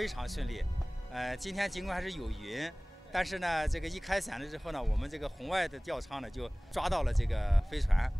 非常顺利，呃，今天尽管还是有云，但是呢，这个一开伞了之后呢，我们这个红外的吊舱呢就抓到了这个飞船，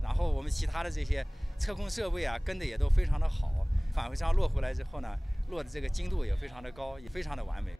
然后我们其他的这些测控设备啊跟的也都非常的好，返回舱落回来之后呢，落的这个精度也非常的高，也非常的完美。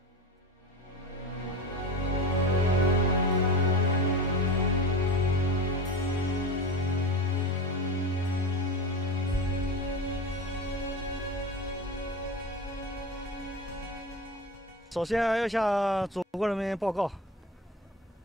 首先要向祖国人民报告，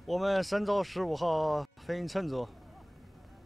我们神舟十五号飞行乘组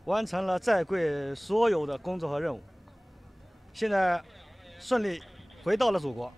完成了在轨所有的工作和任务，现在顺利回到了祖国，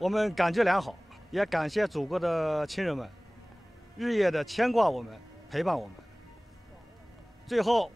我们感觉良好，也感谢祖国的亲人们日夜的牵挂我们，陪伴我们。最后，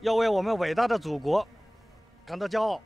要为我们伟大的祖国感到骄傲，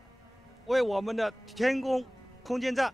为我们的天宫空间站。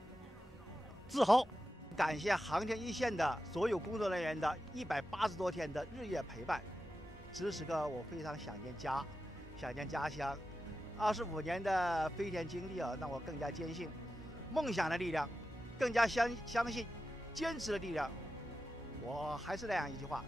自豪，感谢航天一线的所有工作人员的一百八十多天的日夜陪伴。此时此刻，我非常想念家，想念家乡。二十五年的飞天经历啊，让我更加坚信梦想的力量，更加相相信坚持的力量。我还是那样一句话：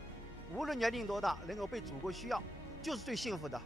无论年龄多大，能够被祖国需要，就是最幸福的。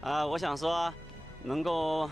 呃，我想说，能够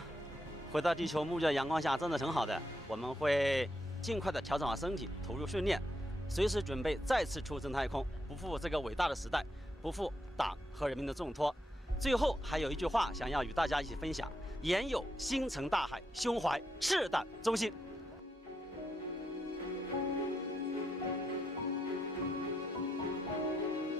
回到地球沐浴阳光下，真的挺好的。我们会。尽快的调整好身体，投入训练，随时准备再次出征太空，不负这个伟大的时代，不负党和人民的重托。最后还有一句话想要与大家一起分享：言有星辰大海，胸怀赤胆忠心。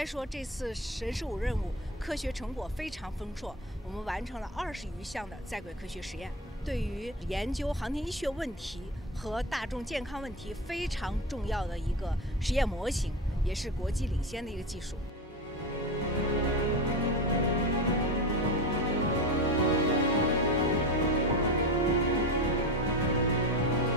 该说，这次神十五任务科学成果非常丰硕，我们完成了二十余项的在轨科学实验，对于研究航天医学问题和大众健康问题非常重要的一个实验模型，也是国际领先的一个技术。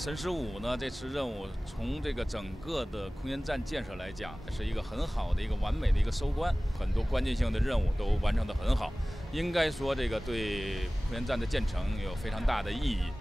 神十五呢？这次任务从这个整个的空间站建设来讲，是一个很好的一个完美的一个收官，很多关键性的任务都完成的很好。应该说，这个对空间站的建成有非常大的意义。